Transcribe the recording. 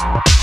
Bye.